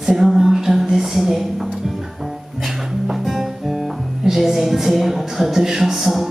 Ces moments d'homme décidé, j'hésitais entre deux chansons.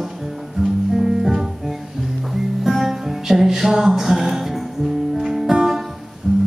J'avais le choix entre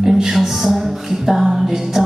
une chanson qui parle du temps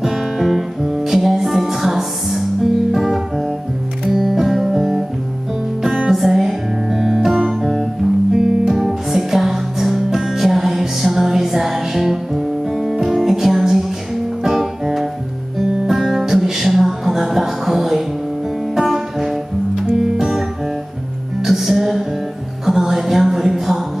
ceux qu'on aurait bien voulu prendre.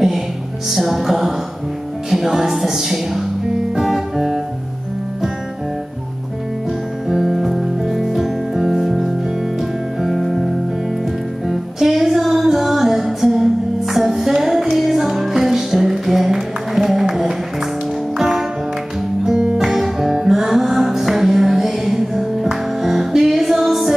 Et ceux encore qui me restent à suivre.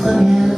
première.